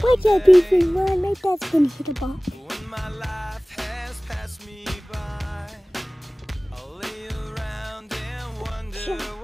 What's that piece of mine? Make that spin hit the ball. Sure.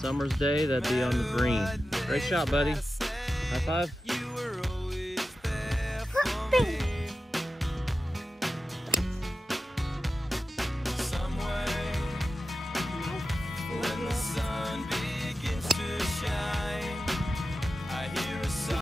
summer's day, that'd be on the green. Great shot, buddy. High five.